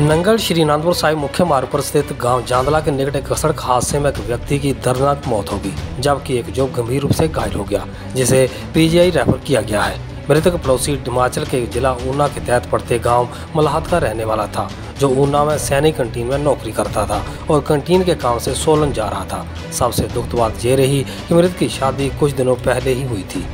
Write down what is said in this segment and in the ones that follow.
नंगल श्री आनंदपुर साहिब मुख्य मार्ग पर स्थित गाँव जांदला के निकट एक सड़क हादसे में एक व्यक्ति की दर्दनाक मौत होगी जबकि एक जो गंभीर रूप से घायल हो गया जिसे पीजीआई रेफर किया गया है। मृतक पड़ोसी हिमाचल के जिला ऊना के तहत पड़ते गाँव मलाहत का रहने वाला था जो ऊना में सैनिक कंटीन में नौकरी करता था और कंटीन के काम से सोलन जा रहा था। सबसे दुख बात ये रही कि मृतक की शादी कुछ दिनों पहले ही हुई थी।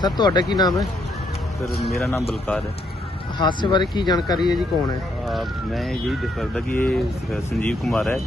सर तो की नाम है? सर मेरा नाम बलकार है। ਹੈ ਹਾਦਸੇ ਬਾਰੇ ਕੀ ਜਾਣਕਾਰੀ ਹੈ ਜੀ ਕੌਣ ਹੈ? ਅਹ ਮੈਂ ਯਹੀ ਦੇਖ ਸਕਦਾ ਕਿ ਇਹ ਸੰਜੀਵ ਕੁਮਾਰ ਹੈ।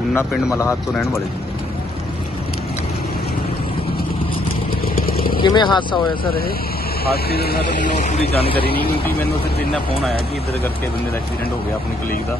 ਉਨਾ ਪਿੰਡ ਮਲਹਾਤ ਤੋਂ ਰਹਿਣ ਵਾਲੇ ਸੀ। ਕਿਵੇਂ ਹਾਦਸਾ ਹੋਇਆ ਸਰ ਇਹ? ਹਾਦਸੇ ਦੀ ਮੈਂ ਤਾਂ ਮੈਨੂੰ ਪੂਰੀ ਜਾਣਕਾਰੀ ਨਹੀਂ ਕਿਉਂਕਿ ਮੈਨੂੰ ਸਿਰਫ ਇੰਨਾ ਫੋਨ ਆਇਆ ਕਿ ਇੱਧਰ ਕਰਕੇ ਬੰਦੇ ਦਾ ਐਕਸੀਡੈਂਟ ਹੋ ਗਿਆ ਆਪਣੀ ਕਲੀਗ ਦਾ।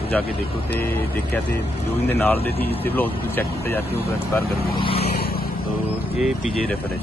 ਤੇ ਜਾ ਕੇ ਦੇਖੋ ਤੇ ਦੇਖਿਆ ਤੇ ਜੋ ਇਹਦੇ ਨਾਲ ਦੇ ਸੀ ਸਿਵਲ ਹਸਪੀਟਲ ਚੈੱਕ ਕੀਤਾ ਜਾ ਕੇ ਉਹ ਗ੍ਰਿਫਤਾਰ ਕਰ ਗਏ। ਤੋ ਇਹ ਪੀਜੀ ਰੈਫਰੈਂਸ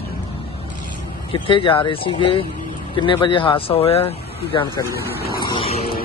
ਕਿੱਥੇ ਜਾ ਰਹੇ ਸੀਗੇ? ਕਿੰਨੇ ਵਜੇ ਹਾਦਸਾ ਹੋਇਆ ਕੀ ਜਾਣਕਾਰੀ ਹੈ? ਜੀ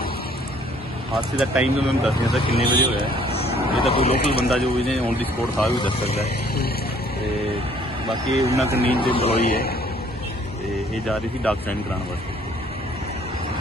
ਹਾਦਸੇ ਦਾ ਟਾਈਮ ਤਾਂ ਮੈਂ ਦੱਸ ਨਹੀਂ ਸਕਦਾ ਕਿੰਨੇ ਵਜੇ ਹੋਇਆ ਹੈ। ਇਹ ਤਾਂ ਕੋਈ ਲੋਕਲ ਬੰਦਾ ਜੋ ਇਹਨੇ ਔਨ ਦੀ ਸਪੋਟ ਥਾ ਵੀ ਦੱਸ ਸਕਦਾ ਹੈ। ਤੇ ਬਾਕੀ ਉਹਨਾਂ ਕੰਡੀਨ ਦੇ EMPLOYE ਹੈ ਤੇ ਇਹ ਜਾ ਰਹੀ ਸੀ ਡਾਕ ਸਾਈਨ ਕਰਾਉਣ ਵਾਸਤੇ।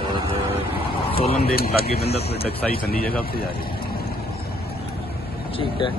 ਔਰ ਸੋਲਨ ਦੇ ਲਾਗੇ ਬੰਦਾ ਫਿਰ ਡਕਸਾਈ ਕੰਦੀ ਜਗ੍ਹਾ ਉੱਥੇ ਜਾ ਰਹੀ ਠੀਕ ਹੈ।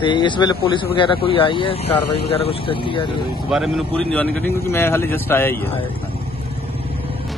ਤੇ ਇਸ ਵੇਲੇ ਪੁਲਿਸ ਵਗੈਰਾ ਕੋਈ ਆਈ ਹੈ? ਕਾਰਵਾਈ ਵਗੈਰਾ ਕੁਝ ਕੀਤੀ ਜਾ ਰਹੀ ਇਸ ਬਾਰੇ ਮੈਨੂੰ ਪੂਰੀ ਜਾਣਕਾਰੀ ਨਹੀਂ ਕਿਉਂਕਿ ਮੈਂ ਹਾਲੇ ਜਸਟ ਆਇਆ ਹੀ ਹੈ।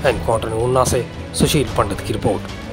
ਹੈ एनकाउंटर ऊना से सुशील पंडित की रिपोर्ट